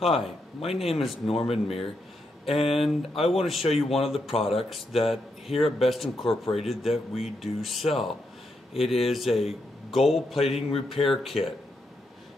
Hi, my name is Norman Mier, and I want to show you one of the products that here at Best Incorporated that we do sell. It is a gold plating repair kit.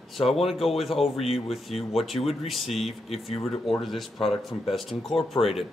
So I want to go with over you with you what you would receive if you were to order this product from Best Incorporated.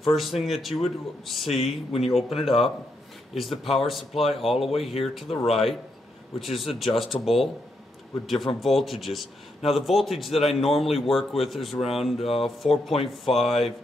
First thing that you would see when you open it up is the power supply all the way here to the right, which is adjustable with different voltages. Now the voltage that I normally work with is around uh, 4.5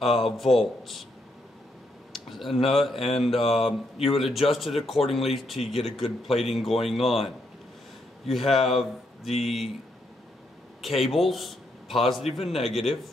uh, volts. And, uh, and um, you would adjust it accordingly to get a good plating going on. You have the cables, positive and negative.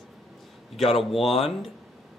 You got a wand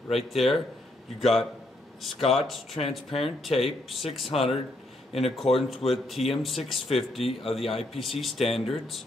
right there. You got Scotch transparent tape 600 in accordance with TM650 of the IPC standards.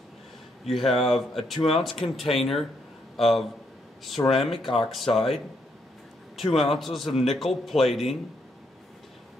You have a two ounce container of cerium oxide, two ounces of nickel plating,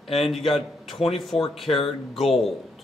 and you got 24 karat gold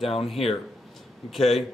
down here. Okay.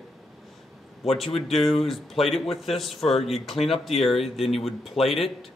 What you would do is plate it with this for, you'd clean up the area, then you would plate it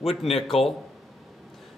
with nickel,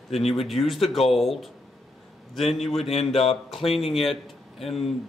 then you would use the gold, then you would end up cleaning it and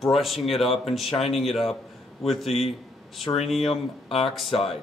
brushing it up and shining it up with the cerium oxide.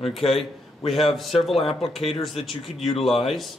Okay, we have several applicators that you could utilize.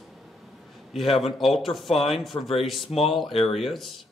You have an ultra fine for very small areas,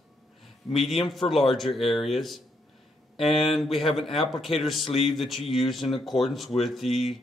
medium for larger areas, and we have an applicator sleeve that you use in accordance with the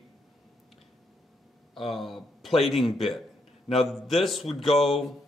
uh, plating bit. Now this would go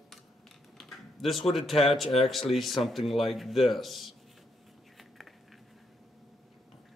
this would attach actually something like this.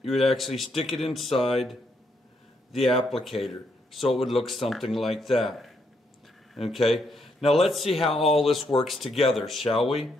You would actually stick it inside the applicator so it would look something like that. Okay, now let's see how all this works together, shall we?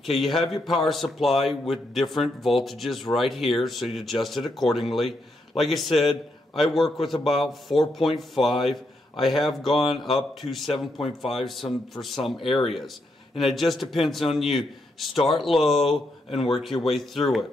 Okay, you have your power supply with different voltages right here, so you adjust it accordingly. Like I said, I work with about 4.5. I have gone up to 7.5 some, for some areas and it just depends on you. Start low and work your way through it.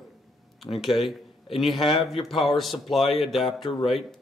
Okay? And you have your power supply adapter right.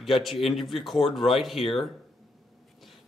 You got your end of your cord right here.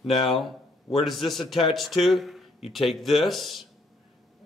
Now, where does this attach to? You take this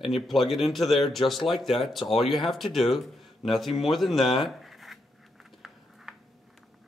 and you plug it into there just like that. It's all you have to do. Nothing more than that.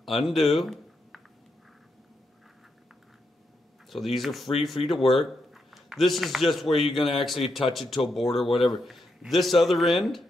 Undo. So these are free, for you to work. This is just where you're going to actually touch it to a board or whatever. This other end,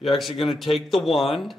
you're actually going to take the wand,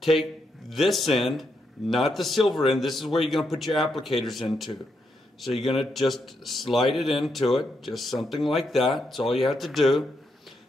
take this end, not the silver end. This is where you're going to put your applicators into. So you're going to just slide it into it, just something like that. That's all you have to do.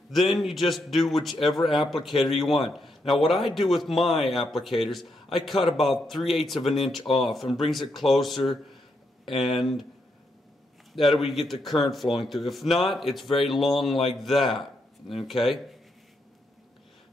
Then you just do whichever applicator you want. Now what I do with my applicators, I cut about 3 eighths of an inch off and brings it closer and that we get the current flowing through. If not, it's very long like that, okay?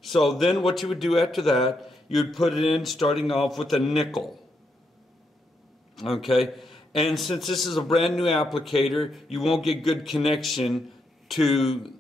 So then what you would do after that, you'd put it in starting off with a nickel, okay? And since this is a brand new applicator, you won't get good connection to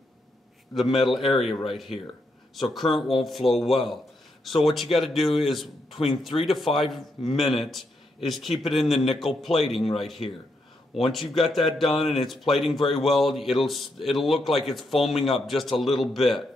the metal area right here. So current won't flow well. So what you got to do is between three to five minutes is keep it in the nickel plating right here. Once you've got that done and it's plating very well, it'll, it'll look like it's foaming up just a little bit.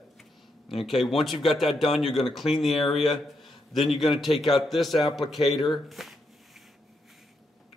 Okay, once you've got that done, you're going to clean the area. Then you're going to take out this applicator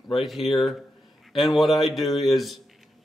right here. And what I do is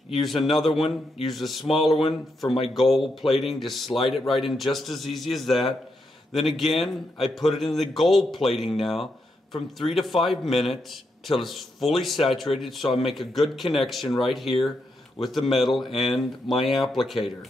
use another one, use a smaller one for my gold plating, just slide it right in just as easy as that. Then again, I put it in the gold plating now from three to five minutes till it's fully saturated so I make a good connection right here with the metal and my applicator.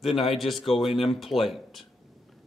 Then I just go in and plate.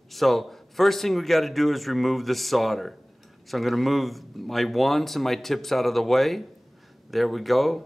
So first thing we got to do is remove the solder. So I'm going to move my wands and my tips out of the way. There we go.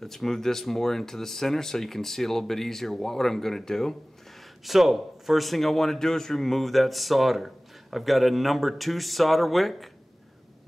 Let's move this more into the center so you can see a little bit easier what I'm going to do. So first thing I want to do is remove that solder. I've got a number two solder wick.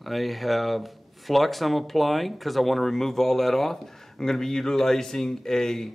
I have flux I'm applying because I want to remove all that off. I'm going to be utilizing a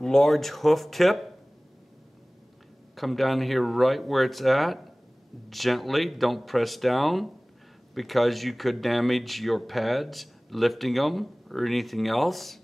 large hoof tip. Come down here right where it's at. gently, don't press down because you could damage your pads lifting them or anything else.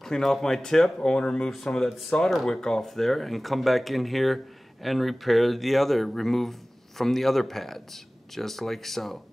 Clean off my tip. I want to remove some of that solder wick off there and come back in here and repair the other, remove from the other pads, just like so.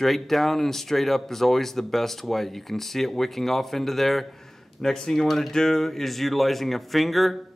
Straight down and straight up is always the best way. You can see it wicking off into there. Next thing you want to do is utilizing a finger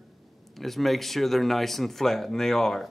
is make sure they're nice and flat, and they are.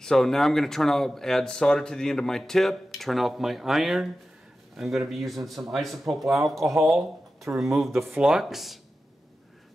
So now I'm going to turn off, add solder to the end of my tip, turn off my iron. I'm going to be using some isopropyl alcohol to remove the flux,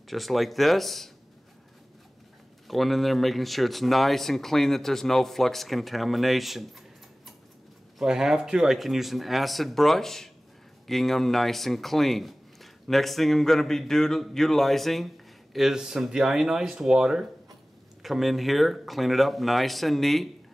just like this. Going in there making sure it's nice and clean, that there's no flux contamination. If I have to, I can use an acid brush, getting them nice and clean. Next thing I'm going to be utilizing is some deionized water. Come in here, clean it up nice and neat.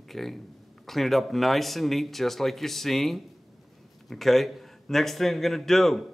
Okay, clean it up nice and neat just like you're seeing. Okay, next thing I'm going to do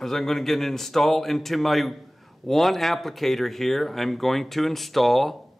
is I'm going to get it installed into my one applicator here. I'm going to install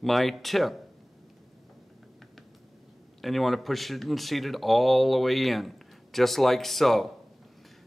my tip. And you want to push it and seat it all the way in, just like so.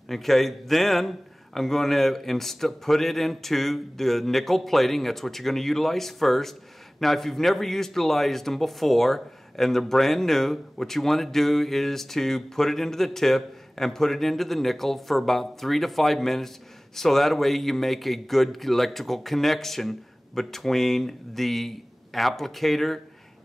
Okay, then I'm going to put it into the nickel plating. That's what you're going to utilize first. Now, if you've never utilized them before and they're brand new, what you want to do is to put it into the tip and put it into the nickel for about three to five minutes. So that way you make a good electrical connection between the applicator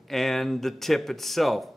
and the tip itself.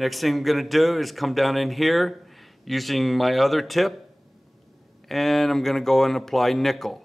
Next thing I'm going to do is come down in here using my other tip and I'm going to go and apply nickel.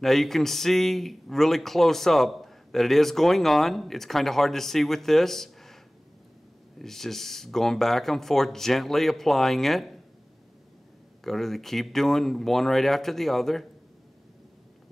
Now you can see really close up that it is going on. It's kind of hard to see with this. It's just going back and forth, gently applying it. Go to the keep doing one right after the other,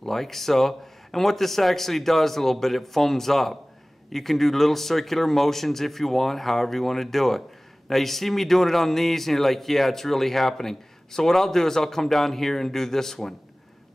like so. And what this actually does a little bit, it foams up. You can do little circular motions if you want, however you want to do it. Now you see me doing it on these and you're like, yeah, it's really happening. So what I'll do is I'll come down here and do this one.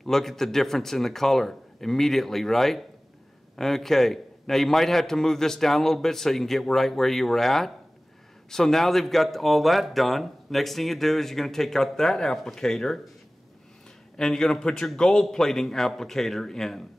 Look at the difference in the color immediately, right? Okay, now you might have to move this down a little bit so you can get right where you were at. So now they've got all that done. Next thing you do is you're going to take out that applicator and you're going to put your gold plating applicator in.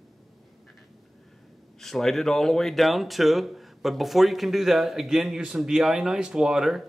Slide it all the way down too. But before you can do that, again, use some deionized water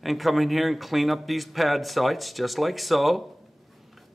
and come in here and clean up these pad sites just like so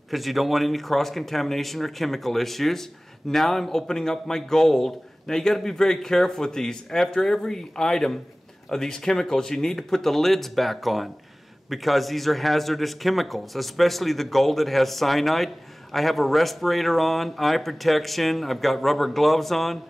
because you don't want any cross-contamination or chemical issues. Now I'm opening up my gold. Now you got to be very careful with these. After every item of these chemicals, you need to put the lids back on because these are hazardous chemicals, especially the gold that has cyanide. I have a respirator on, eye protection, I've got rubber gloves on,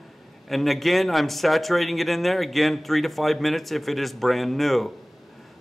and again, I'm saturating it in there, again, three to five minutes if it is brand new.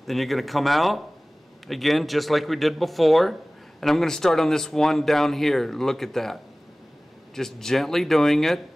Then you're going to come out, again, just like we did before. And I'm going to start on this one down here. Look at that. Just gently doing it.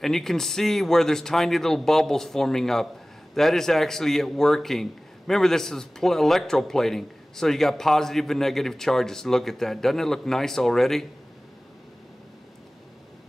And you can see where there's tiny little bubbles forming up. That is actually it working. Remember, this is electroplating. So you got positive and negative charges. Look at that. Doesn't it look nice already?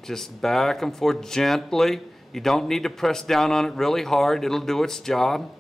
Just back and forth gently. You don't need to press down on it really hard. It'll do its job.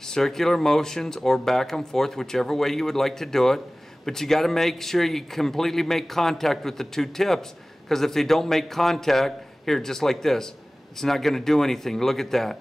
Circular motions or back and forth, whichever way you would like to do it. But you got to make sure you completely make contact with the two tips because if they don't make contact, here, just like this, it's not going to do anything. Look at that.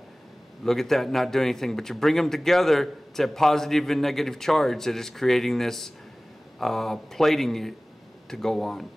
Look at that not doing anything. But you bring them together, it's that positive and negative charge that is creating this uh, plating to go on.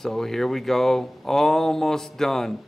So here we go, almost done.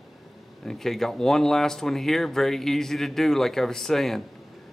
Okay, got one last one here. Very easy to do, like I was saying.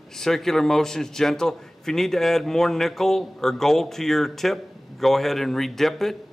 Circular motions, gentle. If you need to add more nickel or gold to your tip, go ahead and redip it.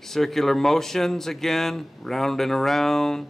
Circular motions again, round and around,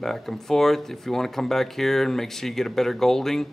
back and forth. If you want to come back here and make sure you get a better golding,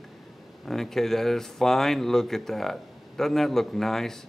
okay, that is fine. Look at that. Doesn't that look nice?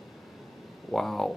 Wow.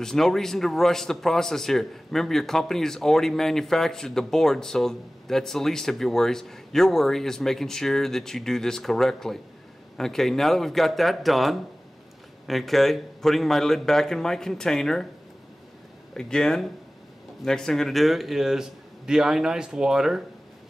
There's no reason to rush the process here. Remember, your company has already manufactured the board, so that's the least of your worries. Your worry is making sure that you do this correctly. Okay, now that we've got that done, okay, putting my lid back in my container. Again, next thing I'm going to do is deionized water.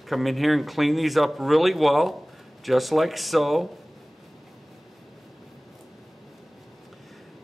Come in here and clean these up really well, just like so.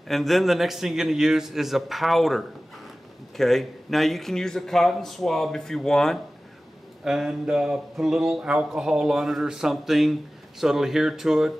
And then the next thing you're going to use is a powder. Okay, now you can use a cotton swab if you want and uh, put a little alcohol on it or something so it'll adhere to it.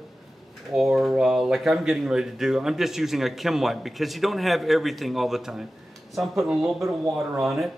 Or uh, like I'm getting ready to do, I'm just using a Kim wipe because you don't have everything all the time. So I'm putting a little bit of water on it,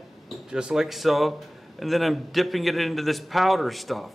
just like so. And then I'm dipping it into this powder stuff.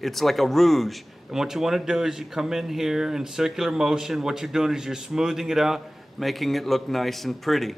It's like a rouge. And what you want to do is you come in here in circular motion. What you're doing is you're smoothing it out, making it look nice and pretty.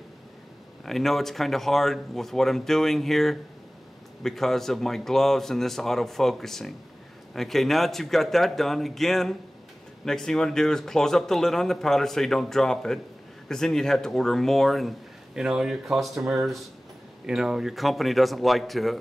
I know it's kind of hard with what I'm doing here because of my gloves and this auto-focusing. Okay, now that you've got that done, again, next thing you want to do is close up the lid on the powder so you don't drop it, because then you'd have to order more and, you know, your customers, you know, your company doesn't like to,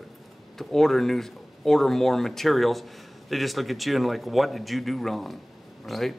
to order new, order more materials. They just look at you and like, what did you do wrong, right?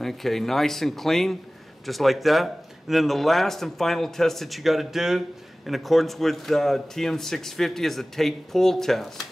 Okay, nice and clean, just like that. And then the last and final test that you got to do in accordance with uh, TM650 is a tape pull test.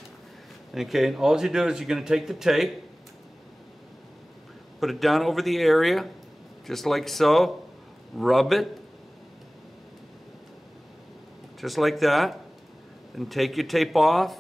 Okay, and all you do is you're going to take the tape, put it down over the area, just like so, rub it, just like that, then take your tape off,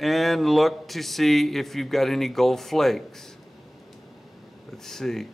and look to see if you've got any gold flakes. Let's see.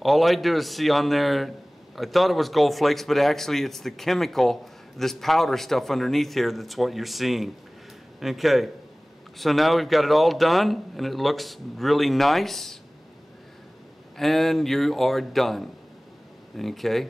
All I do is see on there, I thought it was gold flakes, but actually it's the chemical, this powder stuff underneath here that's what you're seeing. Okay, so now we've got it all done and it looks really nice. And you are done. Okay,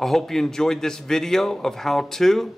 I hope you enjoyed this video of how to.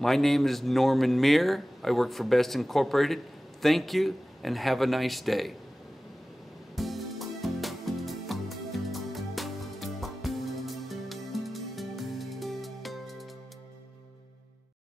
My name is Norman Mier. I work for Best Incorporated. Thank you and have a nice day.